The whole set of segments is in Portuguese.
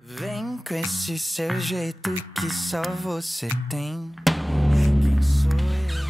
Vem com esse seu jeito que só você tem. Quem sou eu?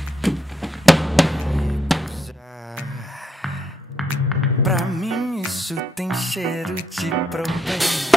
Pra mim isso tem cheiro de problema.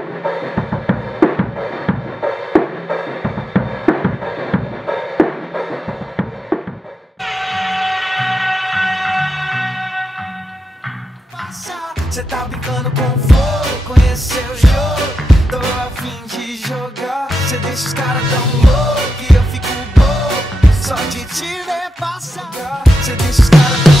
Cê tá brincando com fogo, conheceu o jogo? Tô a fim de jogar. Cê deixa os caras tão loucos E eu fico bobo. Só de te ver passar. Cê deixa os caras tão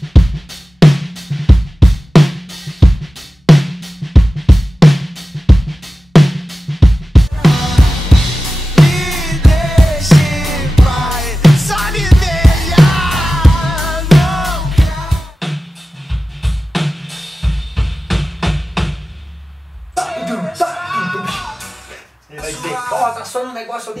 Vai dizer, ó, tá só um negócio ali.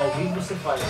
Ao vivo você faz.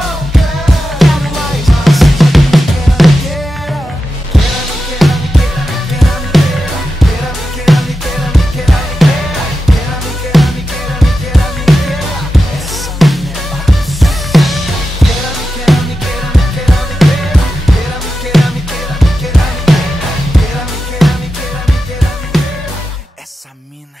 essa mina.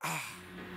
Ah!